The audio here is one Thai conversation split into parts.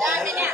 ได้ไหมเนี่ย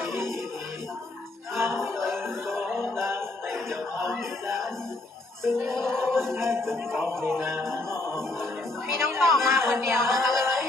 มีน้องต่อมาคนเดียวนะคะวันนี้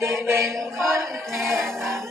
ได้เป็นคนแค่นั้น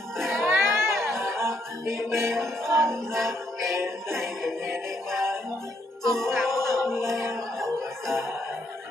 จุ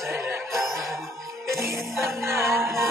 จะเลิกกันเป็นตำนาน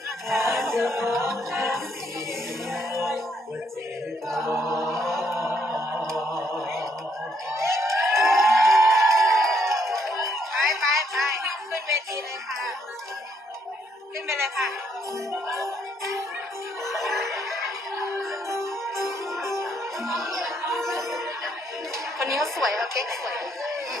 คนนี้เขาสวยเขาเก๊กสวยอืม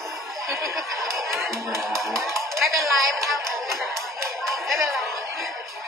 ไม่เป็นไรไม่เอาไม่เป็นไร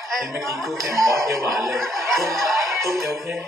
เออเห็นเมื่อกี้พูดเสียงบอสเอวหวานเลยตุ้มตุ้มเอวเข้ม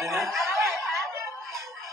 อะไรนะ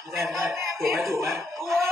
ไม่ใช่ไม่ใช่ถูกไหมถูกไหม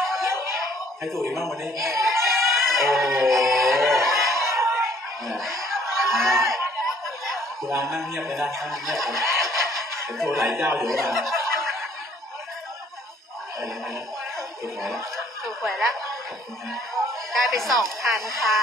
ใครถูกอีกบ้างวันนี้ โอ้โหเนี่ยคุณอานั่งเงียบเลยนะนั่งเงียบเลยเห็นโทรหลายเจ้าอยู่นะไปแล้วไปแล้วถูกไหมถูกหวยแล้วได้ไปสองพันค่ะ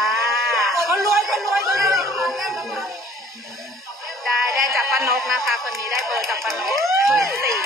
คนรวยคนรวยคนรวยได้ได้ จากป้านกนะคะ คนนี้ได้เบอร์จากป้านกหมื่นสี่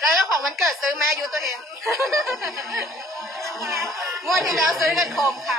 แล้วเจ้าของมันเกิดซื้อแม่ยุตัวเอง งวดที่แล้วซื้อกันโคมค่ะ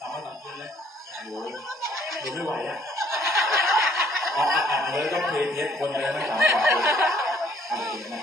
สามวันสามคืนเลยโอ้โหดูไม่ไหวอะอ๋ออะอะเลยต้องเพลเทสคนอะไรไม่สามวันอะเห็นไหม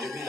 เดี๋ยวพี่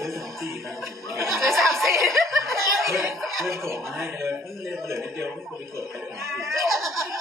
ช้าซื้อสองจีไปโอ้โหซื้อสามสี่เพื่อนเพื่อนส่งมาให้เลยเพิ่งเรียนมาเหลือนิดเดียวไม่ควรไปกดไปสาม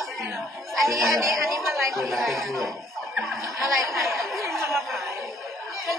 จีอันนี้อันนี้อันนี้มันอะไรคือองนใครักรเป็นอะช่วยอะไรใครอะ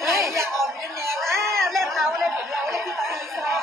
เฮ้ยอย่าออนเล่นแนวอ่าเล่นเขาเล่นของเราเล่นที่ตีสอง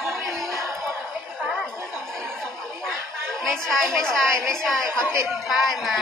ไม่ใช่ไม่ใช่ไม่ใช่เขาติดป้ายมา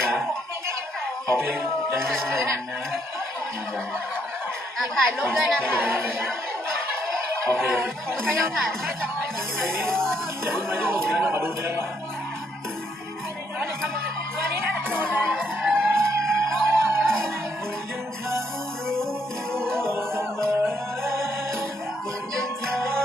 จ้าขอเพลงยังไม่นานนะยังอะ ถ่ายรูปด้วยนะคะโอเคไม่ต้องถ่ายเพลงนี้อย่าเพิ่งมายุ่งกับผมนะมาดูเนื้อก่อน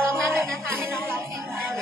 ตรงนั้นเลยนะคะให้น้องร้องเพลงให้เร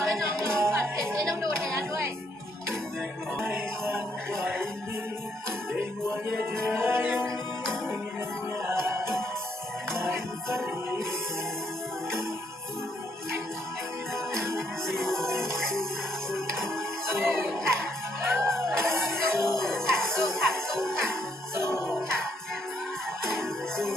าให้น้องร้องก่อนเสร็จนี่ต้องดูเนื้อด้วยสู้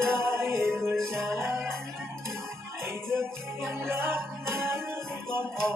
ได้เมพอไม่เหนื่อเพียเกินก็พอ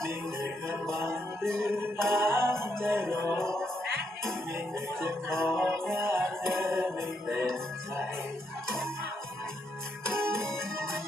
ไม่เคยคาดหวันหรือน้ำใจรอไม่เหนื่อยจะขอแค่เธอไม่เป็นใจ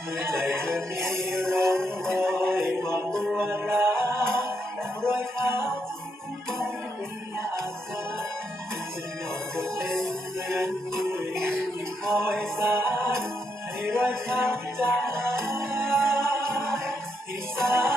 เมื่อใจเธอมีร่องรอยความปวดร้าวดังรอยเท้าที่ไม่เป็นอาสาฉันก็จะเป็นเรื่อนคุย คอยสานให้รักข้งใจที่สาน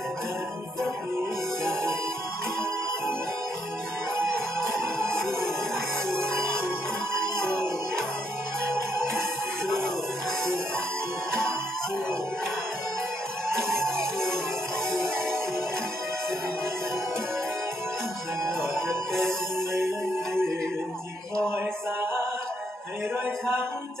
รอยช้ำจ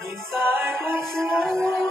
ที่สายความสวย